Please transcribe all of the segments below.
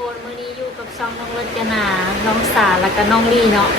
คนมื้อนี้อยู่กับช่องน้องรจนาน้องสาแล้วก็น้องลี่เนาะ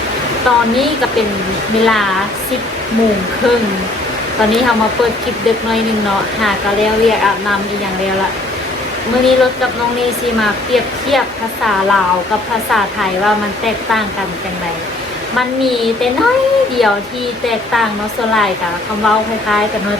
ตอนนี้ก็เป็นเวลา10โมงครึ่งตอนนี้เรามาเปิดคลิปดึกหน่อยหนึงเนาะหาก็แล้วเรียกอาบน้ำอีกอย่างแล้วละมื้อนี้รถกับน้องลี่สิมาเปรียบเทียบภาษาลาวกับภาษาไทยว่ามันแตกต่างกันจังไดมันมีแต่น้อยเดียวที่แตกต่างเนาะส่วนหลายกับคำเว้าคล้ายๆ กันเนาะ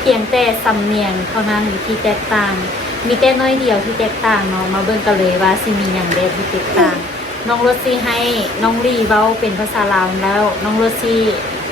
เพียงแต่สำเนียงเท่านั้นที่แตกต่าง มีแต่น้อยเดียวที่แตกต่างเนาะมาเบิ่งกันเลยว่าสิมีอย่างใดที่แตกต่างน้องรถซีให้น้องรีเว้าเป็นภาษาลาวแล้ว น้องรถซี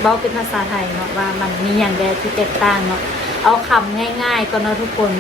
เว้าเป็นภาษาไทยเนาะว่ามันมีอย่างใดที่แตกต่างเนาะเอาคำง่ายๆก็เนาะทุกคน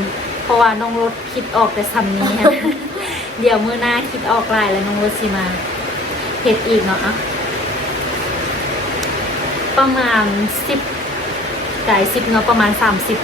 เพราะว่าน้องรถคิดออกแต่คำนี้เดี๋ยวมือหน้าคิดออกลายแล้วน้องรถซีมาเฮ็ดอีกเนาะอะประมาณสิบจ่ายสิบเนาะประมาณสามสิบ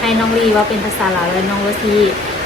ให้น้องลีว่าเป็นภาษาลาวและน้องวที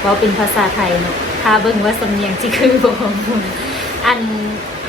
ว่าเป็นภาษาไทยเนาะถ้าเบิ่งว่าสำเนียงจิคือบ่อัน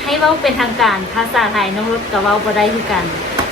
ให้เว้าเป็นทางการภาษาไทยน้องรถกับเว้าบ่ได้คือกัน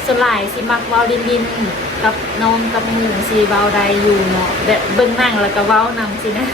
ส่วนหลายสิมักเว้าลินๆกับน้องกับหมู่สิเว้าได้อยู่เนาะแบบเบิ่งหนั่งแล้วก็เว้านำสินะ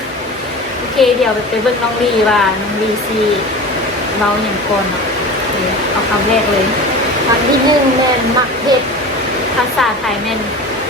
โอเคเดี๋ยวไปเบิ่งน้องลีว่าน้องลีสิเว้าหยังก่อนเนาะโอเคเอาคำแรกเลยคำที่หนึ่งแม่นมักเผ็ดภาษาไทยแม่น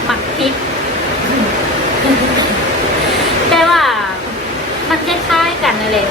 หมักพริก แต่ว่ามันคล้ายๆกันนั่นแหละ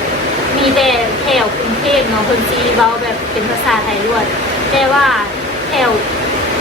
มีแต่แถวกรุงเทพเนาะคนซีเว้าแบบเป็นภาษาไทยล้วนแต่ว่าแถว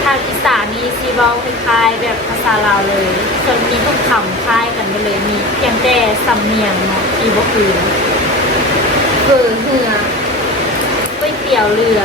ทางอีสานนี่ซีเว้าคล้ายๆแบบภาษาลาวเลยส่วนมีทุกคำคล้ายกันไปเลยมีเพียงแต่สำเนียงเนาะที่บ่คือเฟือเหือก๋วยเตี๋ยวเรือ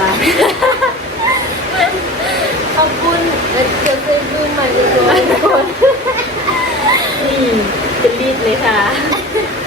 ขอบคุณเอ่อเจอเคยดูมาเลยทุกคนนี่เป็นรีดเลยค่ะ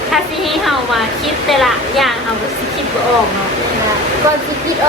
ถ้าสิให้เฮามาคิดแต่ละอย่างเฮาก็สิคิดบ่ออกเนาะ นะคะก่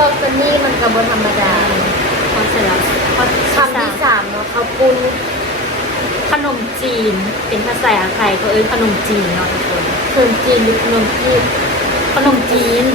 อนสิคิดออกตัวนี้มันก็บ่ธรรมดาพอเสร็จแล้วพอคำที่สามเนาะเขาปุ้นขนมจีน เป็นภาษาไทยก็เอ้ยขนมจีนเนาะทุกคนขนมจีนหรือขนมจีบขนมจีน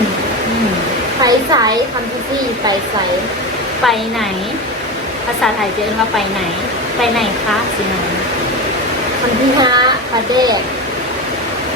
ไฟใสคำที่สี่ไฟใสไปไหน ภาษาไทยจะเอิ้นว่าไปไหน ไปไหนคะสินคำที่ห้าปลาแดก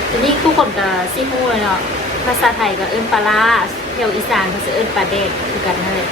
ทีนี้ทุกคนก็สิฮู้เลยเนาะภาษาไทยก็เอิ้นปลาร้า แถวอีสานก็จะเอิ้นปลาเด็กคือกันนั่นแหละ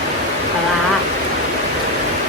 ปลาร้า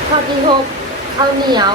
ข้อที่หกข้าวเหนียว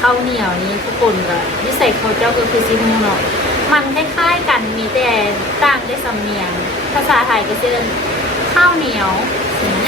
ข้าวเหนียวนี่ทุกคนก็นิสัยเขาเจ้าก็คือซิฮูเนาะมันคล้ายๆกันมีแต่ต่างได้สำเนียง ภาษาไทยก็เช่นข้าวเหนียวสินะ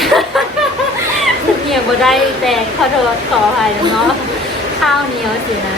สำเนียงบ่ได้แต่ขอโทษขออภัยเนาะข้าวเหนียวสินะ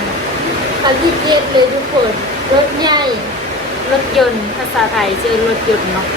คำที่เจ็ดเลยทุกคนรถใหญ่รถยนต์ภาษาไทยชื่อรถยนต์เนาะ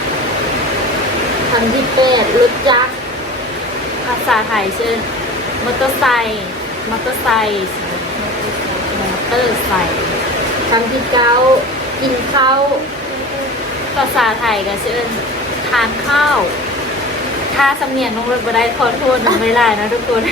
คำที่แปดรถจักรภาษาไทยชื่อมอเตอร์ไซค์มอเตอร์ไซค์มอเตอร์ไซค์คำที่เก้ากินข้าวภาษาไทยก็ชื่อทานข้าว ถ้าสำเนียงน้องรถบ่ได้ขอโทษน้องไม่ได้นะทุกคน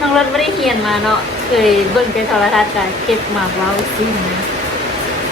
น้องรถไม่ได้เรียนมาเนาะ เคยเบิ่งแต่โทรทัศน์กันเก็บมาเว้าซินะ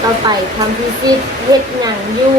ต่อไปคำที่สิบเฮ็ดหนังอยู่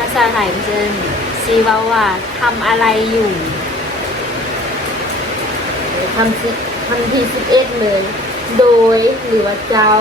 ภาษาไทยก็ชื่อซีว้าว่าทำอะไรอยู่คำที่คำที่สิบเอ็ดเลย โดยหรือว่าเจ้า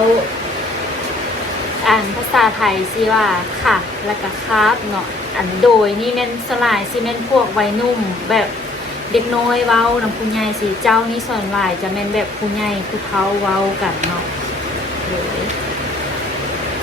อ่านภาษาไทยสิว่าค่ะ แล้วก็ครับเนาะอันโดยนี่แม่นสลายสิแม่นพวกไวนุ่มแบบเด็กน้อยเว้าน้ำผู้ใหญ่สิเจ้านี่ส่วนหลายจะแม่นแบบผู้ใหญ่ผู้เฒ่าเว้ากันเนาะ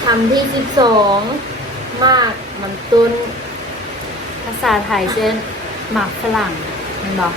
คำที่สิบสอง มากมันต้นภาษาไทยเช่นหมากฝรั่งแมันบอก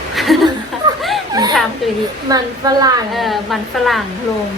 มันคำคือดีมันฝรั่งเออมันฝรั่งลง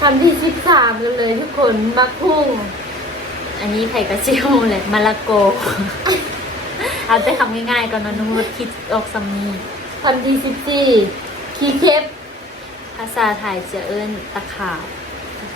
คำที่สิบสามกันเลยทุกคนมักพุ่ง อันนี้ไผ่กระเจียวเลยมะละโก เอาแต่คำง่ายๆก่อนเนอะนุ่มรถคิดออกสำนีคำที่สิบสี่ขี้เค็บภาษาไทยจะเอิ้นตะขาบ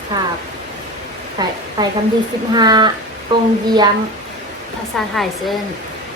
ครับไปไปคำที่สิบห้า ปงเยียมภาษาไทยเอิ้น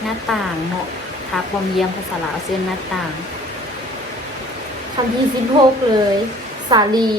หน้าต่างเนาะทักบอมเยี่ยมภาษาลาวเอิ้นหน้าต่างคำที่สิบหกเลย สาลี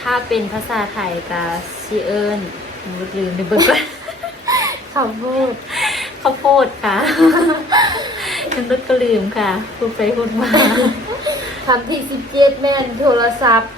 ถ้าเป็นภาษาไทยก็ซีเอิ้นนุ่มรถลืมในเบิ่งก่อนข้าวโพดข้าวโพดค่ะนุ่มรถก็ลืมค่ะพูดไปพูดมาคำที่สิบเจ็ดแม่นโทรศัพท์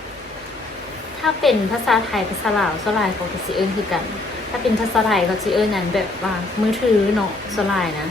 ถ้าเป็นภาษาไทยภาษาลาวสลายของกสิเอิ้นคือกัน ถ้าเป็นภาษาไทยเขาสิเอิ้นนั้นแบบว่ามือถือเนาะสลายนะ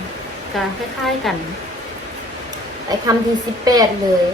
ก็คล้ายๆกัน ไปคำที่สิบแปดเลย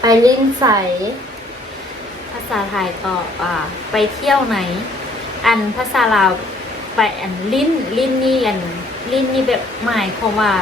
ไปลิ้นใส ภาษาไทยก็อ่า ไปเที่ยวไหน อันภาษาลาวไปอันลิ้นลิ้นนี่อันลิ้นนี่แบบหมายความว่า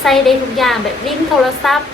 ใส่ได้ทุกอย่างแบบลิ้นโทรศัพท์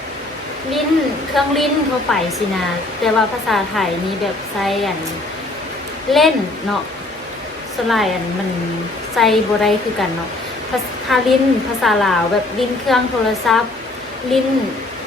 ลิ้นเครื่องลิ้นเข้าไปสินะ แต่ว่าภาษาไทยนี่แบบใส่อันเล่นเนาะสลายอันมันใส่บได้คือกันเนาะภาษถ้าลิ้นภาษาลาวแบบลิ้นเครื่องโทรศัพท์ ลิ้น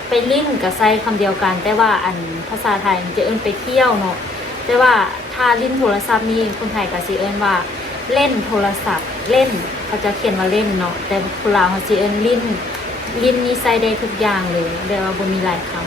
ไปลิ้นกับไซคำเดียวกัน แต่ว่าอันภาษาไทยมันจะเอิ้นไปเที่ยวเนาะแต่ว่าถ้าลิ้นโทรศัพท์นี่คนไทยก็สิเอิ้นว่าเล่นโทรศัพท์ เล่นเขาจะเขียนว่าเล่นเนาะแต่คนลาวเขาสิเอิ้นลิ้น ลินนี่ใส่ได้ทุกอย่างเลยแต่ว่าบ่มีหลายคำ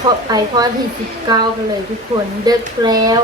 ขอไปข้อที่สิบเก้ากันเลยทุกคนเด็กแล้ว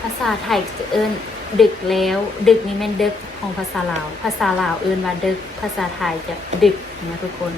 ภาษาไทยจะเอิ้นดึกแล้ว ดึกนี่แม่นดึกของภาษาลาว ภาษาลาวเอิ้นว่าดึก ภาษาไทยจะดึกนะทุกคน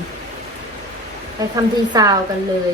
ไปคำที่สาวกันเลย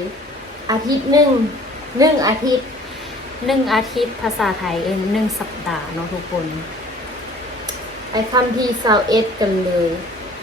อาทิตย์หนึ่งหนึ่งอาทิตย์หนึ่งอาทิตย์ภาษาไทยเอิ้นหนึ่งสัปดาห์เนาะทุกคน ไปคำที่สาวเอ็ดกันเลย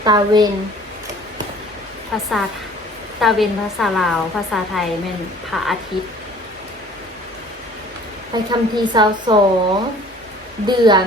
ตาเวนภาษาตาเวนภาษาลาว ภาษาไทยแม่นพระอาทิตย์ ไปคำที่สาวสองเดือน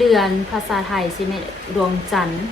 เดือนภาษาไทยสิแม่นดวงจันทร์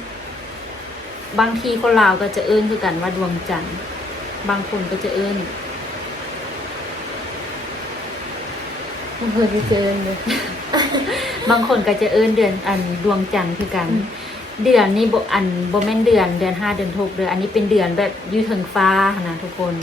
บางทีคนลาวก็จะเอิ้นคือกันว่าดวงจันทร์ บางคนก็จะเอิ้นมันเคยไปเจอเลย บางคนก็จะเอิ้นเดือนอันดวงจันทร์คือกันอืมเดือนนี่บ่อันบ่แม่นเดือนเดือนห้าเดือนหกเดือนอันนี้เป็นเดือนแบบอยู่ถึงฟ้าหั้นนะทุกคน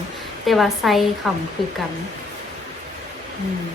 แต่ว่าใส่คำคือกันอืม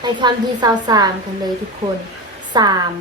ไปคำที่สาวสามกันเลยทุกคนสาม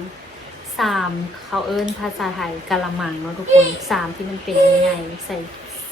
สามเขาเอิ้นภาษาไทยกะละมังเนาะทุกคนสามที่มันเป็นใหญ่ๆใส่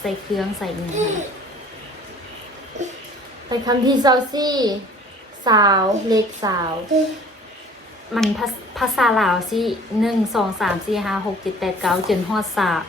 ใส่เครื่องใส่เงินไปคำที่สาวสี่สาวเล็กสาว มันภาภาษาลาวสิหนึ่งสองสามสี่ห้าหกเจ็ดแปดเก้าจนฮอดสาว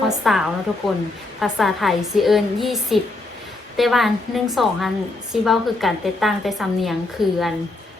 ฮอดสาวนะทุกคน ภาษาไทยสิเอิ้นยี่สิบแต่ว่าหนึ่งสองอันสิเว้าคือกันแต่ตั้งแต่สำเนียงคืออัน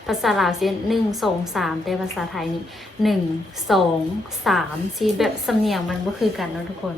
ภาษาลาวสิหนึ่งสองสามแต่ภาษาไทยนี่หนึ่งสองสามสิแบบสำเนียงมันก็คือกันเนาะทุกคน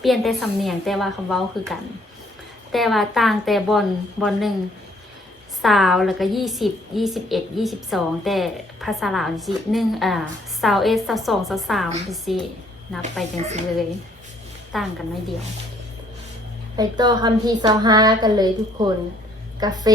เปลี่ยนแต่สำเนียงแต่ว่าคำเว้าคือกัน แต่ว่าต่างแต่บอลบอลหนึ่ง สาวแล้วก็ยี่สิบยี่สิบเอ็ดยี่สิบสองแต่ภาษาลาวนี่สิหนึ่งอ่าสาวเอสสาวสองสาวสามพี่สินับไปจังสิเลย ต่างกันไม่เดียว ไปต่อคำที่สาวห้ากันเลยทุกคน กาเฟ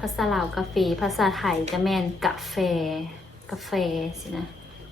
ภาษาลาวกาแฟภาษาไทยจะแมนกาแฟ กาแฟสินะ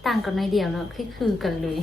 ต่างกันไม่เดียวเนาะคือคือกันเลย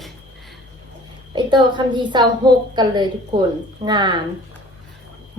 ไปต่อคำที่สาวหกกันเลยทุกคน งาม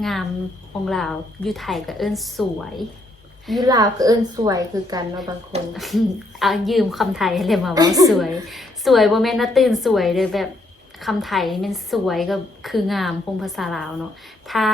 งาม ของลาวอยู่ไทยก็เอิ้นสวย ยุลาวก็เอิ้นสวยคือกันเนาะบางคน เอายืมคำไทยเลยมาว่าสวย สวยบ่แม่นว่าตื่นสวยเลยแบบคำไทยนี่มันสวยก็คืองามคงภาษาลาวเนาะถ้า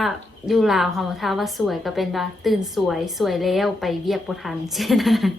อยู่ลาวเขาถ้าว่าสวยก็เป็นว่าตื่นสวยสวยแล้วไปเวียกบ่ทันเช่นนั้น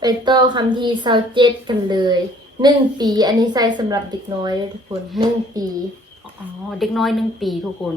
ไปต่อคำที่สาวเจ็ดกันเลยหนึ่งปี อันนี้ใส่สำหรับเด็กน้อยเลยทุกคนหนึ่งปี อ๋อ เด็กน้อยหนึ่งปีทุกคน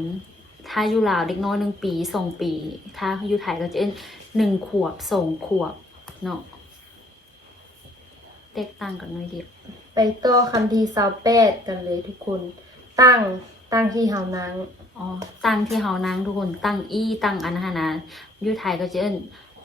ถ้าอยู่ลาวเด็กน้อยหนึ่งปีสองปี ถ้าอยู่ไทยก็จะเป็นหนึ่งขวบสองขวบเนาะแตกต่างกันน้อยเดียวไปต่อคำที่สาวแปดกันเลยทุกคน ตั้งตั้งที่เฮานางอ๋อตั้งที่เฮานั่งทุกคนตั้งอี้ตั้งอันนั้นนะอยู่ไทยก็จะเอิ้น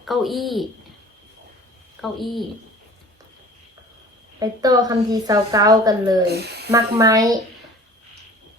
เก้าอี้ เก้าอี้ ไปต่อคำที่สาวเก้ากันเลย มักไม้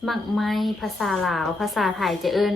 มักไม้ภาษาลาว ภาษาไทยจะเอิ้น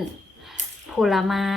ผลไม้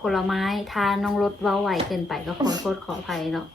ผลไม้ถ้าน้องรถเว้าไหวเกินไปก็ขอโทษขออภัยเนาะ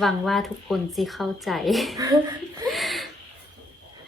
หวังว่าทุกคนสิเข้าใจ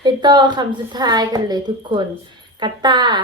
ไปต่อคำสุดท้ายกันเลยทุกคนกาตาร์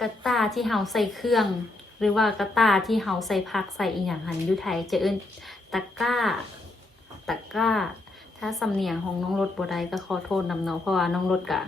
กระตาที่เฮาใส่เครื่อง หรือว่ากระตาที่เฮาใส่ผักใส่อีหยังหันอยุไทยจะเอิ้นตะกร้าตะกร้า ถ้าสำเนียงของน้องรถบ่ได้ก็ขอโทษนำเนาะเพราะว่าน้องรถกะ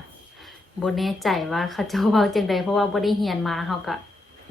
บ่แน่ใจว่าเขาจะเว้าจังใดเพราะว่าบ่ได้เรียนมาเฮาก็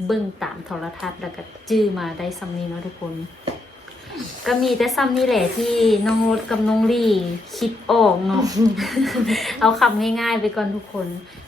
เบิ่งตามโทรทัศน์แล้วก็จื้อมาได้สำนี้เนาะทุกคน ก็มีแต่ซ้ำนี่แหละที่น้องรถกับน้องลี่คิดออกเนาะ เอาคำง่ายๆไปก่อนทุกคน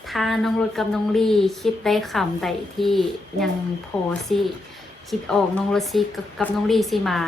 ถ้าน้องรถกับน้องลี่คิดได้คำใดที่ยังพอสิคิดออกน้องรถสิกับน้องลี่สิมา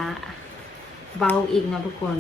เบาอีกเนาะทุกคน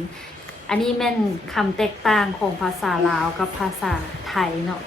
อันนี้แม่นคำแตกต่างของภาษาลาวกับภาษาไทยเนาะ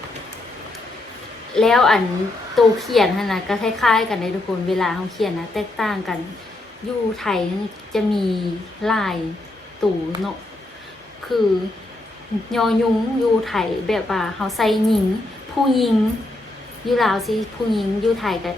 แล้วอันตัวเขียนหั่นนะก็คล้าย ๆ กันในทุกคนเวลาเขาเขียนนะแตกต่างกันอยู่ไทยนี่จะมีลายตูเนาะคือยอยุงอยู่ไทยแบบว่าเขาใส่หญิง ผู้หญิงอยู่ลาวสิผู้หญิงอยู่ไทยก็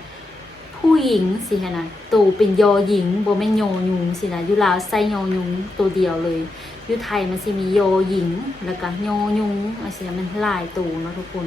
ผู้หญิงสิฮะนะตูเป็นยอหญิงบ่แม่นยอยุงสินะอยู่ลาวใส่ยอยุงตัวเดียวเลยอยู่ไทยมันสิมียอหญิงแล้วก็ยอยุงอันสิมันลายตูเนาะทุกคน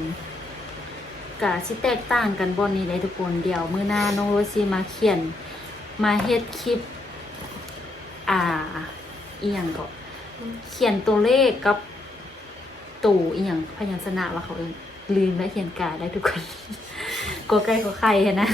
กะสิแตกต่างกันบนนี้เลยทุกคนเดี๋ยวมื้อหน้าน้องโรซี่มาเขียน มาเฮ็ดคลิป อ่าอีหยังก็เขียนตัวเลขกับตู่อีหยังพยัญชนะว่าเขาเองลืมและเขียนกาได้ทุกคนก็ใกล้ก็ใครนะ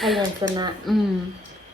พยัญชนะ อืม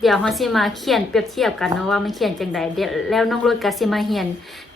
เดี๋ยวเขาสิมาเขียนเปรียบเทียบกันเนาะว่ามันเขียนจังใดเดี๋ยวแล้วน้องรถก็สิมาเรียน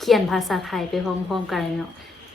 เขียนภาษาไทยไปพร้อมๆกันเนาะ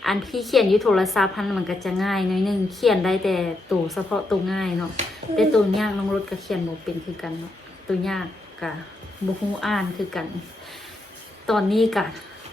อันที่เขียนอยู่โทรศัพท์พันมันก็จะง่ายหน้อยหนึงเขียนได้แต่ตัวเฉพาะตัวง่ายเนาะแต่ตัวยากน้องรถก็เขียนบ่เป็นคือกันเนาะตัวยากกะบ่ฮู้อ่านคือกัน ตอนนี้กะ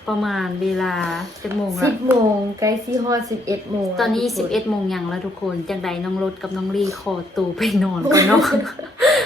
ประมาณเวลาจักโมงสิละบโมงใกล้สิฮอดสิบเอ็ดโมงตอนนี้ทุกค11โมงยังแล้วทุกคนจังใดน้องรถกับน้องลี่ขอตัวไปนอนก่อนเนาะ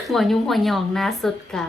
หัวยุ่งหัวหยองหน้าสดกะ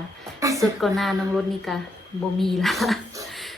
สดก่อนหน้าน้องรถนี่กะบ่มีละ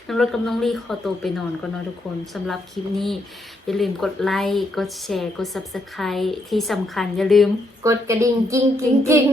น้องรถกับน้องลี่ขอตัวไปนอนก่อนเนาะทุกคนสำหรับคลิปนี้ อย่าลืมกดไลค์กดแชร์ กด Subscribe ที่สำคัญอย่าลืมกดกระดิ่งกิ้งกิ้งกิ้ง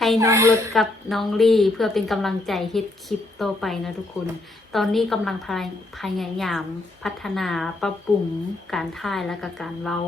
ให้น้องรถกับน้องลี่เพื่อเป็นกำลังใจเฮ็ดคลิปต่อไปนะทุกคน ตอนนี้กำลังพยพยายามพัฒนาปรับปรุงการถ่ายและก็การเว้า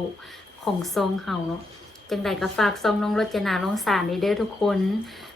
ของซองเฮาเนาะจังใดก็ฝากซองน้องรจนาน้องสารในเด้อทุกคน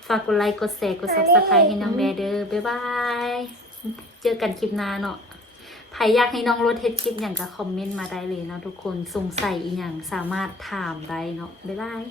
ฝากกดไลค์กดแชร์กด Subscribe ให้น้องแดเด้อบ๊ายบาย เจอกันคลิปหน้าเนาะใครอยากให้น้องรถเฮ็ดคลิปอย่างก็คอมเมนต์มาได้เลยเนาะทุกคนสงสัยอีหยังสามารถถามได้เนาะบ๊ายบาย